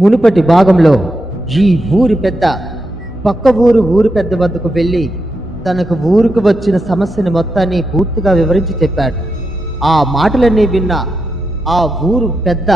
మునుపటి భాగంలో ఈ ఊరి పెద్ద పక్క ఊరు ఊరి పెద్ద వద్దకు వెళ్ళి తనకు ఊరికి వచ్చిన సమస్యని మొత్తాన్ని పూర్తిగా వివరించి చెప్పాడు. ఆ మాటలన్నీ విన్న ఆ ఊరు పెద్ద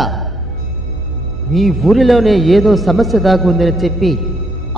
మీ ఊరిలోనే ఏదో సమస్య దాగి ఉందని చెప్పి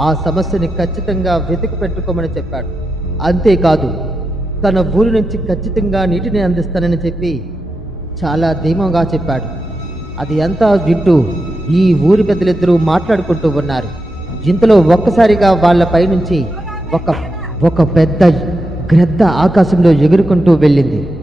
ఆ సమస్యని ఖచ్చితంగా వెతికి పెట్టుకోమని చెప్పాడు. అంతేకాదు తన ఊరి నుంచి ఖచ్చితంగా నీటిని అందిస్తానని చెప్పి చాలా ధీమంగా చెప్పాడు. అది ఎంత వింటూ ఈ ఊరి పెద్దలిద్దరూ మాట్లాడుకుంటూ ఉన్నారు. ఇంతలో ఒక్కసారిగా వాళ్ళపై నుంచి ఒక ఒక పెద్ద గ్రద్ద ఆకాశంలో ఎగురుకుంటూ వెళ్ళింది.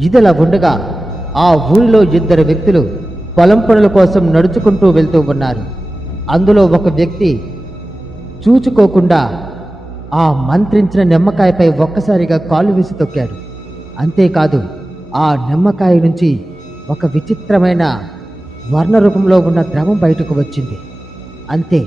ఇదిలా ఉండగా ఆ ఊరిలో ఇద్దరు వ్యక్తులు పొలం పనుల కోసం నడుచుకుంటూ వెళ్తూ ఉన్నారు. అందులో ఒక వ్యక్తి చూచుకోకుండా ఆ మంత్రించిన నిమ్మకాయపై ఒక్కసారిగా కాలు వేసి తొక్కాడు. అంతేకాదు ఆ నిమ్మకాయ నుంచి ఒక విచిత్రమైన వర్ణ రూపంలో ఉన్న ద్రవం బయటకు వచ్చింది. అంతే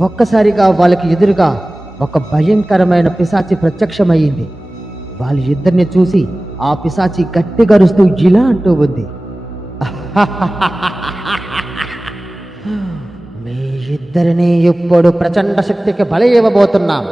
ఒక్కసారిగా వాళ్ళకి ఎదురుగా ఒక భయంకరమైన పిశాచి ప్రత్యక్షమయ్యింది. వాళ్ళ ఇద్దరిని చూసి ఆ పిశాచి గట్టి అరుస్తూ ఇలా అంటూ ఉంది. మీ ఇద్దరిని ఇప్పుడు ప్రచండ శక్తికి బల ఇవ్వబోతున్నాం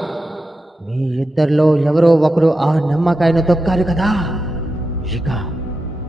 మీ ఇద్దరిలో ఎవరో ఒకరు ఆ నిమ్మకాయను తొక్కారు కదా. ఇక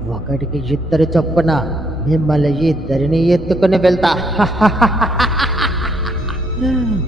ఒకటికి ఇద్దరు చొప్పున మిమ్మల్ని ఇద్దరిని ఎత్తుకుని వెళ్తా.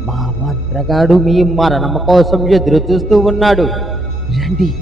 మా మంత్రగాడు మీ మరణం కోసం ఎదురు చూస్తూ ఉన్నాడు. రండి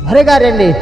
త్వరగా రండి.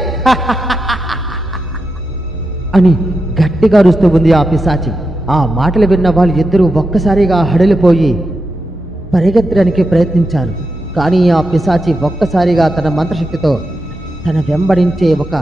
అని గట్టిగా అరుస్తూ ఉంది ఆ పిశాచి. ఆ మాటలు విన్న వాళ్ళు ఇద్దరూ ఒక్కసారిగా హడలిపోయి పరిగెత్తడానికి ప్రయత్నించారు. కానీ ఆ పిశాచి ఒక్కసారిగా తన మంత్రశక్తితో తన వెంబడించే ఒక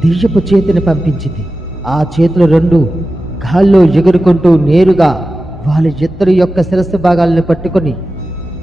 దివ్యపు చేతిని పంపించింది. ఆ చేతులు రెండు గాల్లో ఎగురుకుంటూ నేరుగా వాళ్ళ ఇద్దరి యొక్క శిరస్సు భాగాలను పట్టుకొని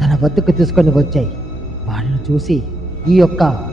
తన వద్దకు తీసుకొని వచ్చాయి. వాళ్ళను చూసి ఈ యొక్క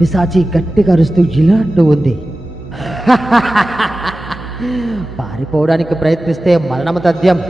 పిశాచి గట్టిగా అరుస్తూ ఇలా అంటూ ఉంది. పారిపోవడానికి ప్రయత్నిస్తే మరణం తథ్యం.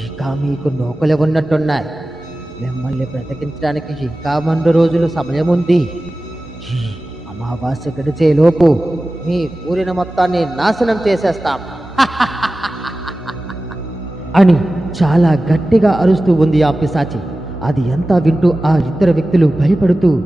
ఇంకా మీకు నూకలు ఉన్నట్టున్నాయి. మిమ్మల్ని బ్రతికించడానికి ఇంకా రెండు రోజులు సమయం ఉంది. అమావాస్య గడిచేలోపు మీ ఊరిన మొత్తాన్ని నాశనం చేసేస్తాం. అని చాలా గట్టిగా అరుస్తూ ఉంది ఆ పిశాచి. అది ఎంత వింటూ ఆ ఇద్దరు వ్యక్తులు భయపడుతూ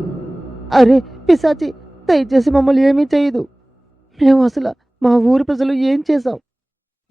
అరే పిశాచి దయచేసి మమ్మల్ని ఏమీ చేయదు. మేము అసలు మా ఊరి ప్రజలు ఏం చేశాం?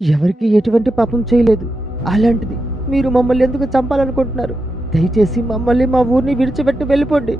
ఎవరికి ఎటువంటి పాపం చేయలేదు. అలాంటిది మీరు మమ్మల్ని ఎందుకు చంపాలనుకుంటున్నారు? దయచేసి మమ్మల్ని మా ఊరిని విడిచిపెట్టి వెళ్ళిపోండి.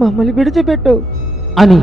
మమ్మల్ని విడిచిపెట్టు. అని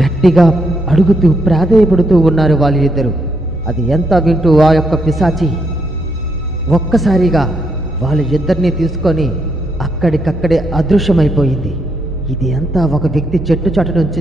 గట్టిగా అడుగుతూ ప్రాధేయపడుతూ ఉన్నారు వాళ్ళు ఇద్దరు అది ఎంత వింటూ ఆ యొక్క పిశాచి? ఒక్కసారిగా వాళ్ళ ఇద్దరిని తీసుకొని అక్కడికక్కడే అదృశ్యమైపోయింది. ఇది అంతా ఒక వ్యక్తి చెట్టు చాటు నుంచి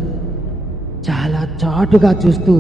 చాలా చాటుగా చూస్తూ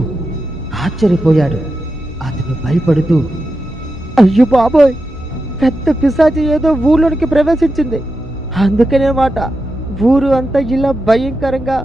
ఆశ్చర్యపోయాడు. అతను భయపడుతూ అయ్యో బాబోయ్! పెద్ద పిశాచి ఏదో ఊర్లోనికి ప్రవేశించింది. అందుకనే మాట. ఊరు అంతా ఇలా భయంకరంగా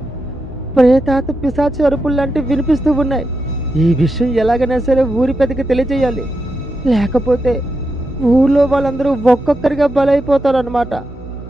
ప్రేతాత పిశాచి అరుపులు లాంటివి వినిపిస్తూ ఉన్నాయి. ఈ విషయం ఎలాగైనా సరే ఊరి పెద్దకి తెలియజేయాలి. లేకపోతే ఊర్లో వాళ్ళందరూ ఒక్కొక్కరిగా బలైపోతారు అనమాట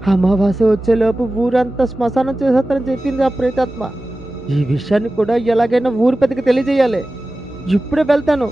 అమావాస్య వచ్చేలోపు ఊరంతా శ్మశానం చేసేస్తారని చెప్పింది ఆ ప్రేతాత్మ. ఈ విషయాన్ని కూడా ఎలాగైనా ఊరి పెద్దకి తెలియజేయాలి. ఇప్పుడే వెళ్తాను.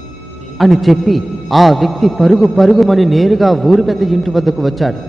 అని చెప్పి ఆ వ్యక్తి పరుగు పరుగుమని నేరుగా ఊరి పెద్ద ఇంటి వద్దకు వచ్చాడు.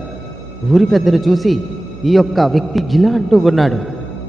ఊరి పెద్దను చూసి ఈ యొక్క వ్యక్తి ఇలా అంటూ ఉన్నాడు.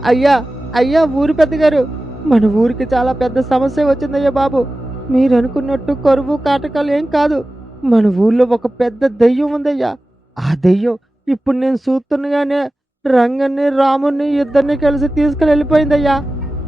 అయ్యా అయ్యా ఊరి పెద్దగారు. మన ఊరికి చాలా పెద్ద సమస్య వచ్చిందయ్యా బాబు. మీరు అనుకున్నట్టు కరువు కాటకాలు ఏం కాదు. మన ఊర్లో ఒక పెద్ద దెయ్యం ఉందయ్యా. ఆ దెయ్యం ఇప్పుడు నేను చూస్తుండగానే రంగన్ని రాముని ఇద్దరిని కలిసి తీసుకుని వెళ్ళిపోయిందయ్యా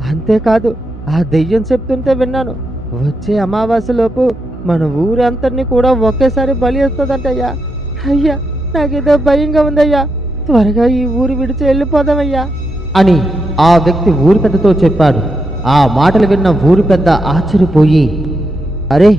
అంతేకాదు ఆ దెయ్యం చెప్తుంటే విన్నాను. వచ్చే అమావాస్యలోపు మన ఊరంతటిని కూడా ఒకేసారి బలి ఇస్తుందంటయ్యా అయ్యా నాకేదో భయంగా ఉందయ్యా. త్వరగా ఈ ఊరు విడిచి వెళ్ళిపోదామయ్యా. అని ఆ వ్యక్తి ఊరి పెద్దతో చెప్పాడు. ఆ మాటలు విన్న ఊరి పెద్ద ఆశ్చర్యపోయి అరే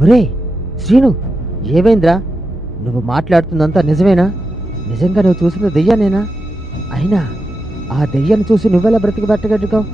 ఒరే శ్రీను ఏమైందిరా? నువ్వు మాట్లాడుతుందంతా నిజమేనా? నిజంగా నువ్వు చూసిన దెయ్యానేనా అయినా ఆ దెయ్యాన్ని చూసి నువ్వెలా బ్రతికి బట్టగట్టుకోవు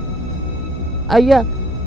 అయ్యా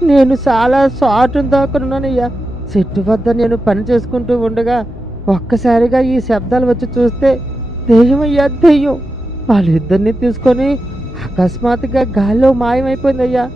నేను చాలా సాటును దాక్కున్నానయ్యా. చెట్టు వద్ద నేను పని చేసుకుంటూ ఉండగా ఒక్కసారిగా ఈ శబ్దాలు వచ్చి చూస్తే దెయ్యం అయ్యా దెయ్యం. వాళ్ళిద్దరిని తీసుకొని అకస్మాత్తుగా గాల్లో మాయమైపోయిందయ్యా.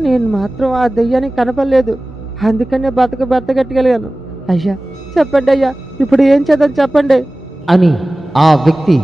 నేను మాత్రం ఆ దెయ్యాన్ని కనపడలేదు. అందుకనే బతక బతకట్టగలిగాను అయ్యా చెప్పండి అయ్యా ఇప్పుడు ఏం చేద్దాం చెప్పండి. అని ఆ వ్యక్తి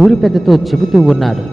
ఊరి పెద్దతో చెబుతూ ఉన్నాడు.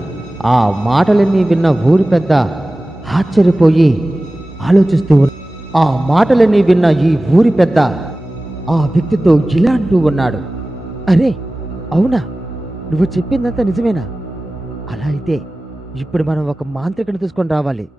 ఆ మాటలన్నీ విన్న ఊరి పెద్ద ఆశ్చర్యపోయి ఆలోచిస్తూ ఆ మాటలన్నీ విన్న ఈ ఊరి పెద్ద ఆ వ్యక్తితో ఇలా అంటూ ఉన్నాడు. అరే అవునా? నువ్వు చెప్పిందంతా నిజమేనా? అలా అయితే ఇప్పుడు మనం ఒక మాంత్రికుని తీసుకొని రావాలి.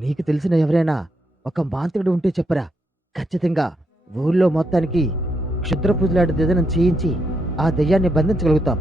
నీకు తెలిసిన ఎవరైనా ఒక మాంత్రికుడు ఉంటే చెప్పరా? ఖచ్చితంగా ఊళ్ళో మొత్తానికి క్షుద్ర పూజలాంటి దిదనం చేయించి ఆ దయ్యాన్ని బంధించగలుగుతాం.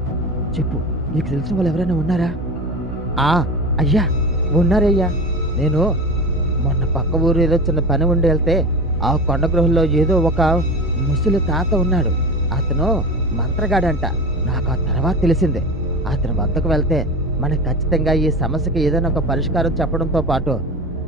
చెప్పు నీకు తెలిసిన వాళ్ళు ఎవరైనా ఉన్నారా? ఆ అయ్యా ఉన్నారయ్యా నేను మొన్న పక్క ఊరు ఏదో చిన్న పని ఉండి వెళ్తే ఆ కొండ గృహంలో ఏదో ఒక ముసలి తాత ఉన్నాడు. అతను మంత్రగాడంట. నాకు ఆ తర్వాత తెలిసిందే. అతని వద్దకు వెళ్తే మనకు ఖచ్చితంగా ఈ సమస్యకి ఏదైనా ఒక పరిష్కారం చెప్పడంతో పాటు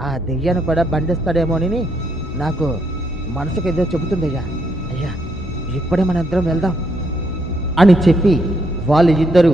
ఆ దెయ్యాన్ని కూడా బంధిస్తాడేమోనని నాకు మనసుకు ఏదో చెబుతుందయ్యా అయ్యా ఇప్పుడే మనందరం వెళ్దాం అని చెప్పి వాళ్ళు ఇద్దరు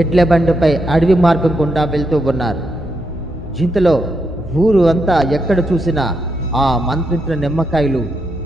ఎడ్ల బండిపై అడవి మార్గం గుండా వెళ్తూ ఉన్నారు. ఇంతలో ఊరు అంతా ఎక్కడ చూసినా ఆ మంత్రించిన నిమ్మకాయలు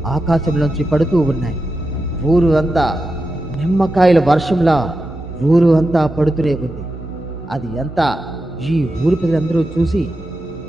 ఆకాశంలోంచి పడుతూ ఉన్నాయి. ఊరు అంతా నిమ్మకాయల వర్షంలా ఊరు అంతా పడుతూనే ఉంది. అది అంతా ఈ ఊరి ప్రజలందరూ చూసి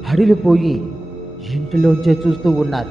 హడిలిపోయి ఇంటిలోంచే చూస్తూ ఉన్నారు.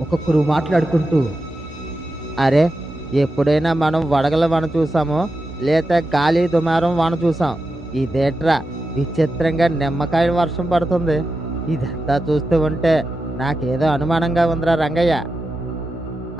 ఒక్కొక్కరు మాట్లాడుకుంటూ అరే ఎప్పుడైనా మనం వడగల వన చూసామో లేక గాలి దుమారం వన చూసాం. ఇదేట్రా విచిత్రంగా నిమ్మకాయ వర్షం పడుతుంది. ఇదంతా చూస్తూ ఉంటే నాకేదో అనుమానంగా ఉందిరా రంగయ్య.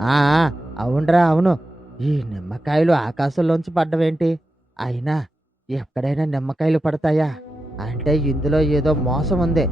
ఆ అవునరా అవును. ఈ నిమ్మకాయలు ఆకాశంలోంచి పడ్డవేంటి? అయినా ఎక్కడైనా నిమ్మకాయలు పడతాయా? అంటే ఇందులో ఏదో మోసం ఉంది.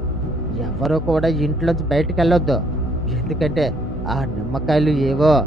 ఎవరు కూడా ఇంట్లోంచి బయటికి వెళ్ళొద్దు. ఎందుకంటే ఆ నిమ్మకాయలు ఏవో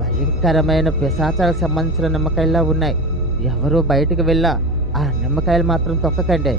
భయంకరమైన పిశాచాలకు సంబంధించిన నిమ్మకాయలా ఉన్నాయి. ఎవరు బయటికి వెళ్ళా ఆ నిమ్మకాయలు మాత్రం తొక్కకండి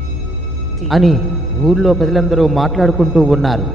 అని ఊళ్ళో ప్రజలందరూ మాట్లాడుకుంటూ ఉన్నారు.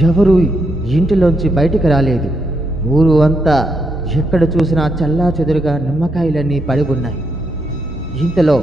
ఎవరు ఇంటిలోంచి బయటికి రాలేదు. ఊరు అంతా ఎక్కడ చూసినా చల్లా చెదురుగా నిమ్మకాయలన్నీ పడి ఉన్నాయి. ఇంతలో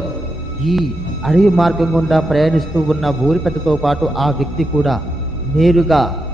ఈ అడవి మార్గం గుండా ప్రయాణిస్తూ ఉన్న ఊరి పెద్దతో పాటు ఆ వ్యక్తి కూడా నేరుగా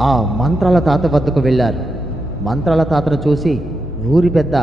ఆ మంత్రాల తాత వద్దకు వెళ్ళారు. మంత్రాల తాతను చూసి ఊరి పెద్ద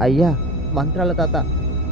అయ్యా మంత్రాల తాత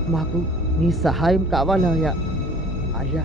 మాకు నీ సహాయం కావాలా అయ్యా. అయ్యా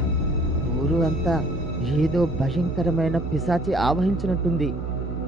ఊరు అంతా ఏదో భయంకరమైన పిశాచి ఆవహించినట్టుంది.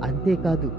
అంతేకాదు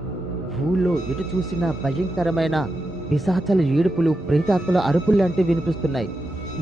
ఊళ్ళో ఎటు చూసినా భయంకరమైన పిశాచల ఏడుపులు ప్రేతాత్మల అరుపులు లాంటివి వినిపిస్తున్నాయి.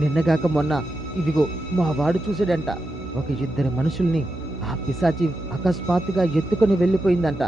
నిన్నగాక మొన్న ఇదిగో మా వాడు చూసాడంట ఒక ఇద్దరు మనుషుల్ని ఆ పిశాచి అకస్మాత్తుగా ఎత్తుకొని వెళ్ళిపోయిందంట.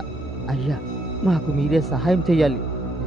అయ్యా మాకు మీరే సహాయం చేయాలి.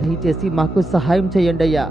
దయచేసి మాకు సహాయం చేయండి అయ్యా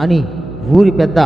అని ఊరి పెద్ద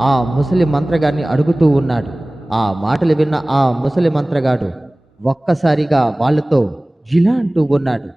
ఆ ముసలి మంత్రగాడిని అడుగుతూ ఉన్నాడు. ఆ మాటలు విన్న ఆ ముసలి మంత్రగాడు ఒక్కసారిగా వాళ్ళతో ఇలా అంటూ ఉన్నాడు.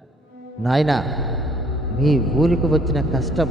నాయనా మీ ఊరికి వచ్చిన కష్టం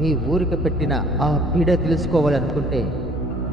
మీ ఊరికి పెట్టిన ఆ పీడ తెలుసుకోవాలనుకుంటే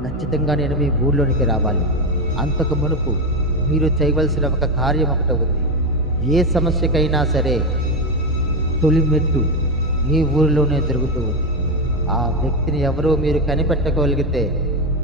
ఖచ్చితంగా నేను మీ ఊర్లోనికి రావాలి. అంతకు మునుపు మీరు చేయవలసిన ఒక కార్యం ఒకటి ఉంది. ఏ సమస్యకైనా సరే తొలి మెట్టు మీ ఊరిలోనే జరుగుతూ ఉంది. ఆ వ్యక్తిని ఎవరో మీరు కనిపెట్టగలిగితే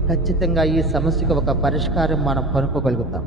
ఖచ్చితంగా ఈ సమస్యకు ఒక పరిష్కారం మనం కనుక్కోగలుగుతాం.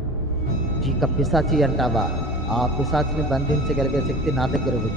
ఇక పిశాచి అంటావా? ఆ పిశాచిని బంధించగలిగే శక్తి నా దగ్గర ఉంది.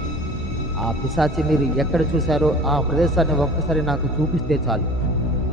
ఆ పిశాచి మీరు ఎక్కడ చూశారో ఆ ప్రదేశాన్ని ఒక్కసారి నాకు చూపిస్తే చాలు.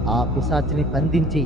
ఆ పిశాచిని బంధించి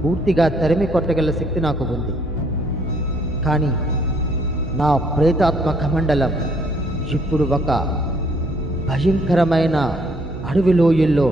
పూర్తిగా తరిమి కొట్టగల శక్తి నాకు ఉంది. కానీ నా ప్రేతాత్మ కమండలం ఇప్పుడు ఒక భయంకరమైన అడవి లోయల్లో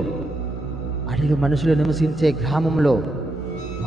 అడవి మనుషులు నివసించే గ్రామంలో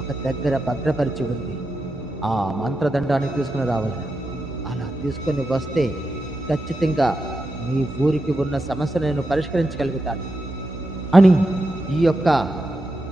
ఒక దగ్గర భద్రపరిచి ఉంది. ఆ మంత్రదండాన్ని తీసుకుని రావాలి. అలా తీసుకొని వస్తే ఖచ్చితంగా మీ ఊరికి ఉన్న సమస్యను నేను పరిష్కరించగలుగుతాను. అని ఈ యొక్క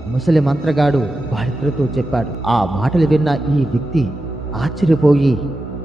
ముసలి మంత్రగాడు వారిద్దరితో చెప్పాడు. ఆ మాటలు విన్న ఈ వ్యక్తి ఆశ్చర్యపోయి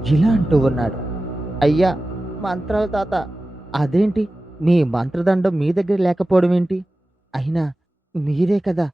ఇలా అంటూ ఉన్నాడు. అయ్యా మంత్రాల తాత అదేంటి? మీ మంత్రదండం మీ దగ్గర లేకపోవడం ఏంటి? అయినా మీరే కదా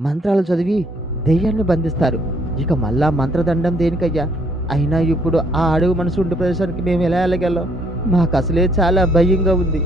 మంత్రాలు చదివి దెయ్యాన్ని బంధిస్తారు. ఇక మళ్ళా మంత్రదండం దేనికయ్యా? అయినా ఇప్పుడు ఆ అడవి మనసు ఉండే ప్రదేశానికి మేము ఎలా వెళ్ళగలం? మాకు అసలే చాలా భయంగా ఉంది.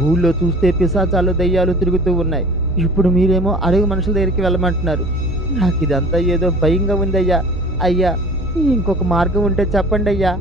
ఊళ్ళో చూస్తే పిశాచాలు దెయ్యాలు తిరుగుతూ ఉన్నాయి. ఇప్పుడు మీరేమో అడుగు మనుషుల దగ్గరికి వెళ్ళమంటున్నారు. నాకు ఇదంతా ఏదో భయంగా ఉందయ్యా. అయ్యా ఇంకొక మార్గం ఉంటే చెప్పండి అయ్యా.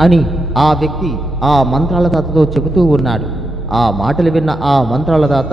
అని ఆ వ్యక్తి ఆ మంత్రాల తాతతో చెబుతూ ఉన్నాడు. ఆ మాటలు విన్న ఆ మంత్రాల తాత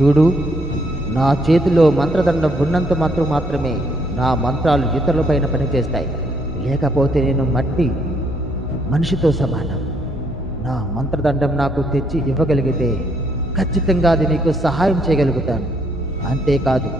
చూడు నా చేతిలో మంత్రదండం ఉన్నంత మాత్రం మాత్రమే నా మంత్రాలు ఇతరులపైన పనిచేస్తాయి. లేకపోతే నేను మట్టి మనిషితో సమానం. నా మంత్రదండం నాకు తెచ్చి ఇవ్వగలిగితే ఖచ్చితంగా అది నీకు సహాయం చేయగలుగుతాను. అంతేకాదు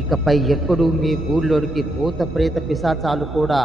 ఇకపై ఎప్పుడూ మీ ఊళ్ళోనికి భూత ప్రేత పిశాచాలు కూడా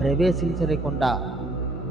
ప్రవేశించలేకుండా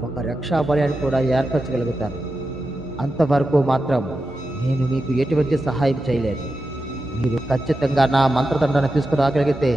ఒక రక్షా బలయాన్ని కూడా ఏర్పరచగలుగుతాను. అంతవరకు మాత్రం నేను మీకు ఎటువంటి సహాయం చేయలేను మీరు ఖచ్చితంగా నా మంత్రదండను తీసుకురాగలిగితే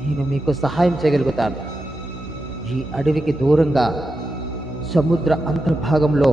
నేను మీకు సహాయం చేయగలుగుతాను. ఈ అడవికి దూరంగా సముద్ర అంతర్భాగంలో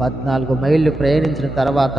పద్నాలుగు మైళ్ళు ప్రయాణించిన తర్వాత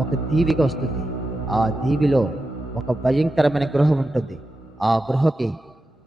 ఒక దీవిక వస్తుంది. ఆ దీవిలో ఒక భయంకరమైన గృహ ఉంటుంది. ఆ గృహకి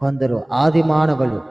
కొందరు ఆది మానవులు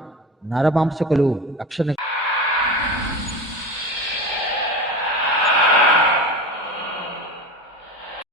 నరమాంసకులు రక్షణ